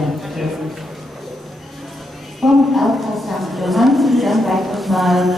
Punkte. Vom Alter St. Johann ein weiteres Mal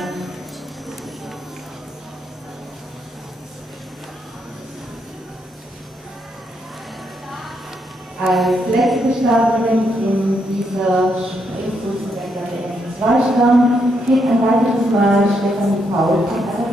als letzte Starterin in dieser Springfußregatta der Zweistand geht ein weiteres Mal Stefanie Paul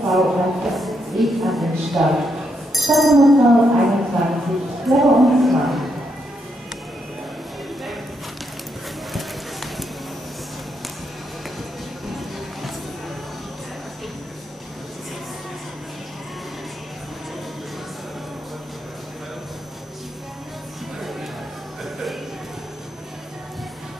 von Sieg an den Start. Startnummer 21, Clever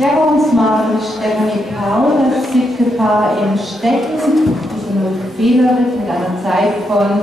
Ist Stephanie Paul, das siebte Paar im Stecken, diese null Fehlerritt mit einer Zeit von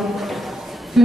65,22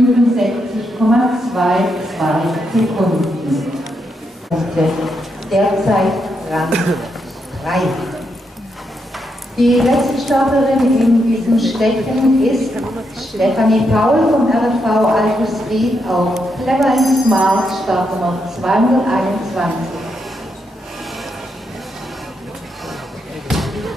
Sekunden. Derzeit Rang 3. Die letzte Starterin in diesem Stecken ist Stefanie Paul vom RV Altus Ried auf Clever and Smart, Startnummer 221.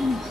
Mm-hmm.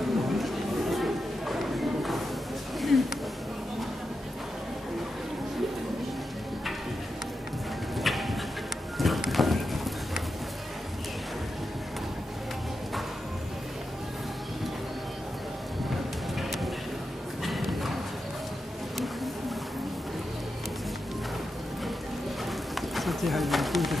Hat sie halt ein gutes.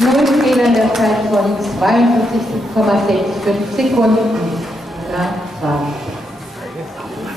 Null Fehler in der Zeit von 42,65 Sekunden. Ja.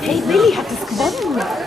Hey, Willi hat es gewonnen.